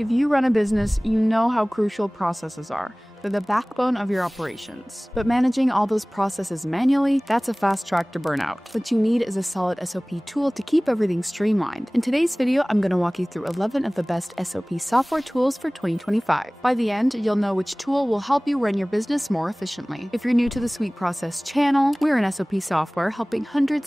If you run a business, you know how crucial processes are. They're the backbone of your operations. But managing all those processes manually, that's a fast track to burnout. What you need is a solid SOP tool to keep everything streamlined. In today's video, I'm going to walk you through 11 of the best SOP software tools for 2025. By the end, you'll know which tool will help you run your business more efficiently. If you're new to the SweetProcess channel, we're an SOP software helping hundreds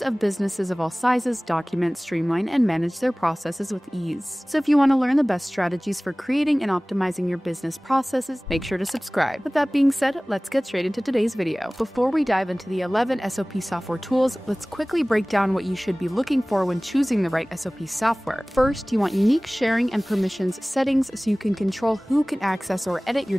of businesses of all sizes document, streamline, and manage their processes with ease. So if you want to learn the best strategies for creating and optimizing your business processes, make sure to subscribe. With that being said, let's get straight into today's video. Before we dive into the 11 SOP software tools, let's quickly break down what you should be looking for when choosing the right SOP software. First, you want unique sharing and permissions settings so you can control who can access or edit your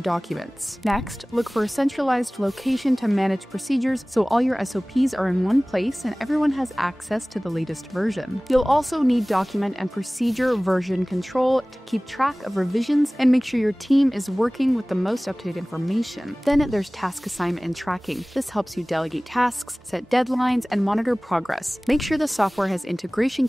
documents. Next, look for a centralized location to manage procedures so all your SOPs are in one place and everyone has access to the latest version. You'll also need document and procedure version control to keep track of revisions and make sure your team is working with the most up-to-date information information. Then there's task assignment and tracking. This helps you delegate tasks, set deadlines, and monitor progress. Make sure the software has integration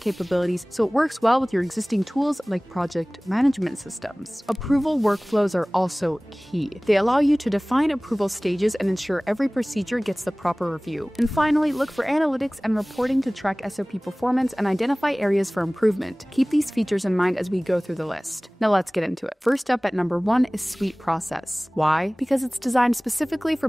capabilities so it works well with your existing tools like project management systems. Approval workflows are also key. They allow you to define approval stages and ensure every procedure gets the proper review. And finally, look for analytics and reporting to track SOP performance and identify areas for improvement. Keep these features in mind as we go through the list. Now let's get into it. First up at number one is SweetProcess. Why? because it's designed specifically for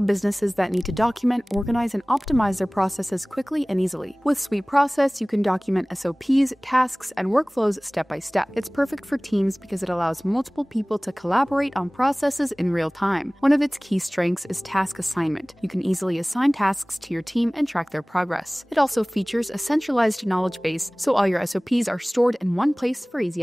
businesses that need to document, organize, and optimize their processes quickly and easily. With SweetProcess, you can document SOPs, tasks, and workflows step by step. It's perfect for teams because it allows multiple people to collaborate on processes in real time. One of its key strengths is task assignment. You can easily assign tasks to your team and track their progress. It also features a centralized knowledge base, so all your SOPs are stored in one place for easy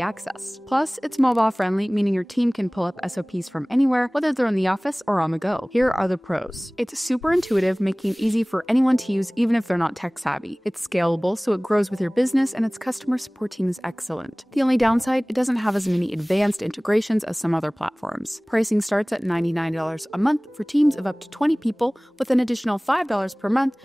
access. Plus, it's mobile friendly, meaning your team can pull up SOPs from anywhere, whether they're in the office office or on the go. Here are the pros. It's super intuitive, making it easy for anyone to use even if they're not tech savvy. It's scalable, so it grows with your business, and its customer support team is excellent. The only downside, it doesn't have as many advanced integrations as some other platforms. Pricing starts at $99 a month for teams of up to 20 people, with an additional $5 per month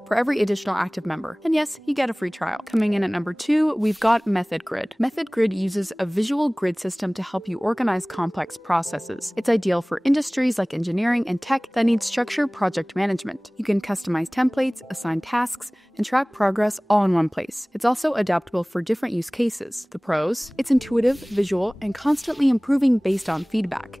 for every additional active member. And yes, you get a free trial. Coming in at number two, we've got Method Grid. Method Grid uses a visual grid system to help you organize complex processes. It's ideal for industries like engineering and tech that need structured project management. You can customize templates, assign tasks, and track progress all in one place. It's also adaptable for different use cases. The pros it's intuitive, visual, and constantly improving based on feedback.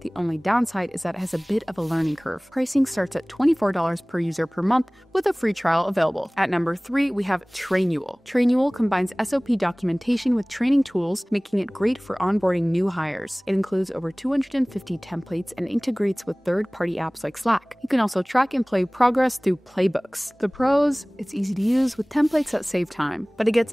The only downside is that it has a bit of a learning curve. Pricing starts at $24 per user per month with a free trial available. At number three, we have Trainual. Trainual combines SOP documentation with training tools, making it great for onboarding new hires. It includes over 250 templates and integrates with third party apps like Slack. You can also track and play progress through playbooks. The pros, it's easy to use with templates that save time, but it gets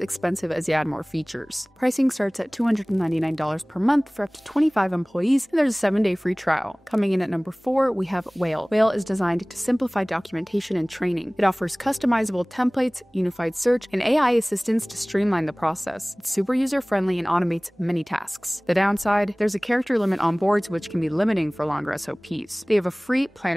expensive as you add more features. Pricing starts at $299 per month for up to 25 employees, and there's a 7-day free trial. Coming in at number 4, we have Whale. Whale is designed to simplify documentation and training. It offers customizable templates, unified search, and AI assistance to streamline the process. It's super user-friendly and automates many tasks. The downside, there's a character limit on boards which can be limiting for longer SOPs. They have a free plan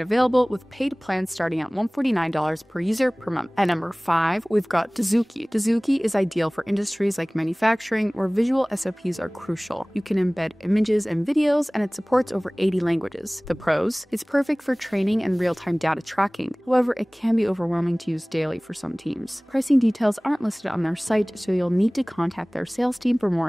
available with paid plans starting at $149 per user per month. At number five, we've got Dozuki. Dozuki is ideal for industries like manufacturing where visual SOPs are crucial. You can embed images and videos, and it supports over 80 languages. The pros, it's perfect for training and real-time data tracking. However, it can be overwhelming to use daily for some teams. Pricing details aren't listed on their site, so you'll need to contact their sales team for more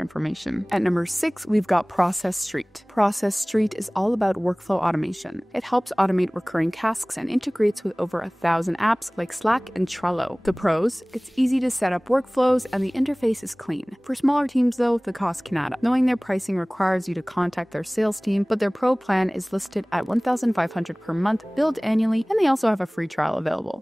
information. At number six, we've got Process Street. Process Street is all about workflow automation. It helps helps automate recurring tasks and integrates with over a thousand apps like Slack and Trello. The pros it's easy to set up workflows and the interface is clean. For smaller teams, though, the cost can add up. Knowing their pricing requires you to contact their sales team, but their pro plan is listed at 1,500 per month, billed annually, and they also have a free trial available.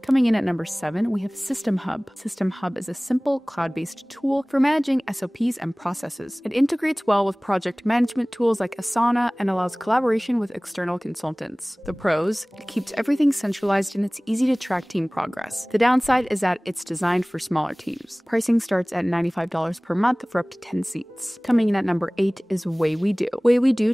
Coming in at number seven, we have SystemHUB. System Hub is a simple cloud based tool for managing SOPs and processes. It integrates well with project management tools like Asana and allows collaboration with external consultants. The pros, it keeps everything centralized and it's easy to track team progress. The downside is that it's designed for smaller teams. Pricing starts at $95 per month for up to 10 seats. Coming in at number 8 is Way We Do. Way We Do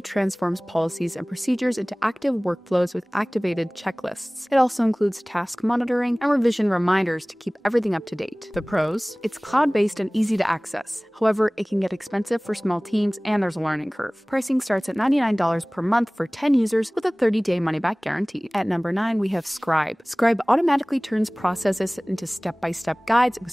transforms policies and procedures into active workflows with activated checklists. It also includes task monitoring and revision reminders to keep everything up to date. The pros, it's cloud-based and easy to access. However, it can get expensive for small teams and there's a learning curve. Pricing starts at $99 per month for 10 users with a 30 day money back guarantee. At number 9, we have Scribe. Scribe automatically turns processes into step by step guides with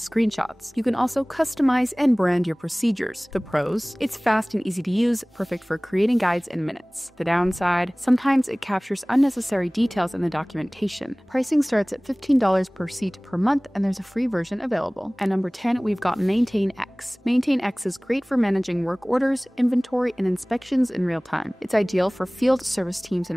screenshots. You can also customize and brand your procedures. The pros it's fast and easy to use, perfect for creating guides in minutes. The downside sometimes it captures unnecessary details in the documentation. Pricing starts at $15 per seat per month, and there's a free version available. At number 10, we've got MaintainX. Maintain X is great for managing work orders, inventory, and inspections in real time. It's ideal for field service teams and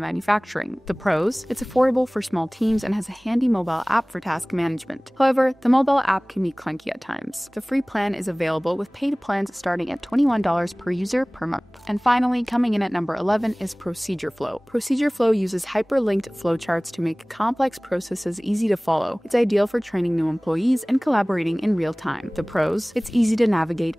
manufacturing. The pros it's affordable for small teams and has a handy mobile app for task management. However, the mobile app can be clunky at times. The free plan is available with paid plans starting at $21 per user per month. And finally, coming in at number 11 is ProcedureFlow. Procedure Flow uses hyperlinked flowcharts to make complex processes easy to follow. It's ideal for training new employees and collaborating in real time. The pros it's easy to navigate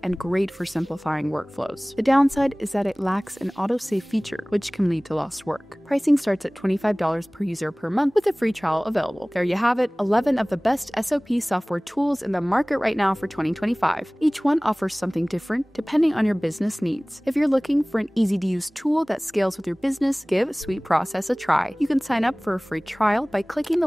and great for simplifying workflows. The downside is that it lacks an autosave feature, which can lead to lost work. Pricing starts at $25 per user per month with a free trial available. There you have it 11 of the best SOP software tools in the market right now for 2025. Each one offers something different depending on your business needs. If you're looking for an easy to use tool that scales with your business, give SweetProcess a try. You can sign up for a free trial by clicking the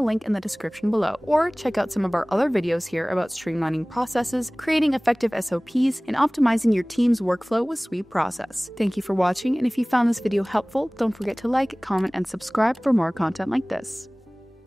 link in the description below, or check out some of our other videos here about streamlining processes, creating effective SOPs, and optimizing your team's workflow with SweetProcess. Thank you for watching, and if you found this video helpful, don't forget to like, comment, and subscribe for more content like this.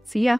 See ya!